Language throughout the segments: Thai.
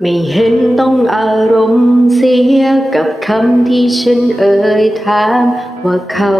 ไม่เห็นต้องอารมณ์เสียกับคำที่ฉันเอ่ยถาม ว่าเขา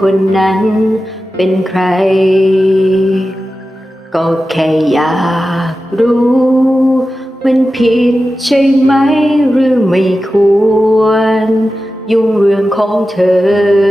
คนนั้นเป็นใคร ก็แค่อยากรู้ มันผิดใช่ไหมหรือไม่ควร ยุ่งเรื่องของเธอ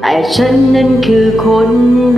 แต่ฉันนั้นคือคน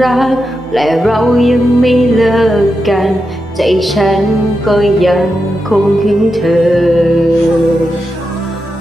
รัก และเรายังไม่เลิกกัน ใจฉันก็ยังคงถึงเธอ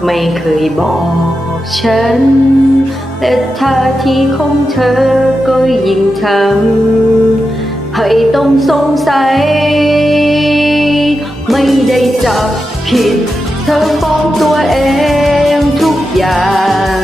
ไม่เคยบอกฉัน แต่ท่าทีของเธอก็ยิ่งทำให้ต้องสงสัย ไม่ได้จับผิด เธอฟ้องตัวเองทุกอย่าง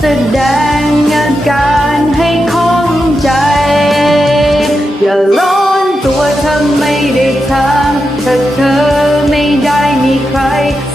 แสดง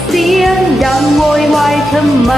เสียงดังโวยวายทำไม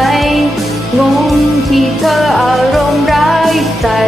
งงที่เธออารมณ์ร้ายใส่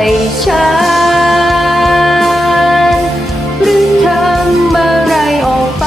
ฉันหรือทำอะไรออกไป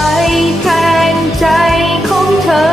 แทนใจของเธอ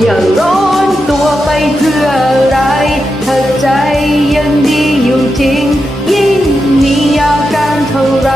อย่าร้อนตัวไปเพื่ออะไรถ้าใจยังดีอยู่จริง ยิ่งมีอาการเท่าไร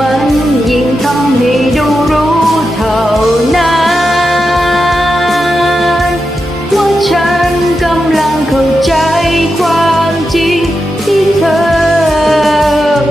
มันยิ่งทำให้ดูรู้ นั้นว่าฉันกำลังเข้าใจความจริงที่เธอ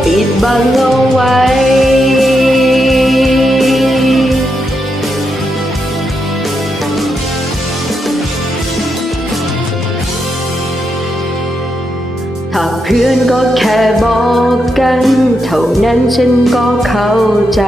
ปิดบังเอาไว้ถ้าเพื่อนก็แค่บอกกัน เท่านั้นฉันก็เข้าใจ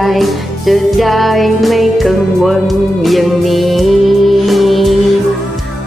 จะได้ไม่กังวลอย่างนี้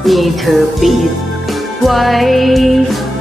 นี่เธอปิดไว้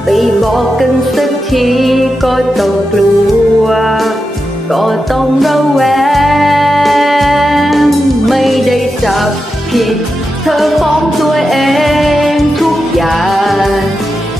ไปบอกกันสักทีก็ต้องกลัว ก็ต้องระแวง ไม่ได้จับผิด เธอฟ้องตัวเองทุกอย่าง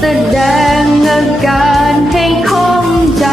แสดงอาการให้ข้องใจ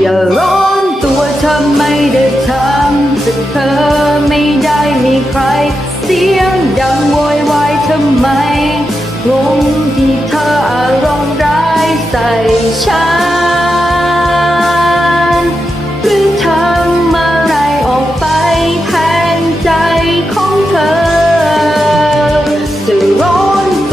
อย่าร้อน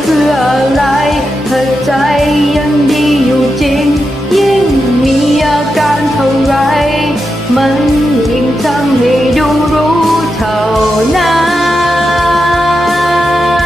เพื่ออะไรเธอใจยังดีอยู่จริง ยิ่งมีอาการเท่าไร มันยิ่งทำให้ดูรู้เท่านั้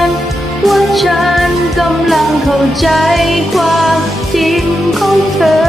น ว่าฉันกำลังเข้าใจความจริงของเธอ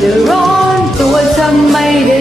จะร้อนตัวทำไมได้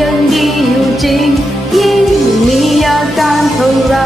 ยังดีอยู่จริง ยิ่งมีอาการเท่าไร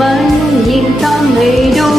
มันยิ่งทำให้ดู